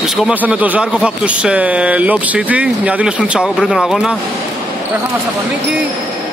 Βρισκόμαστε με τον Ζάρκοφ από τους ε, Lob City, μια δήλωση πριν τον αγώνα. Έχαμε από νίκη,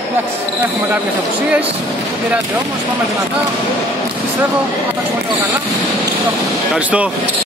εντάξει, έχουμε κάποιες απουσίες, δεν πειράζει όμως πάμε δυνατά, πιστεύω, θα παίξουμε λίγο καλά. Ευχαριστώ.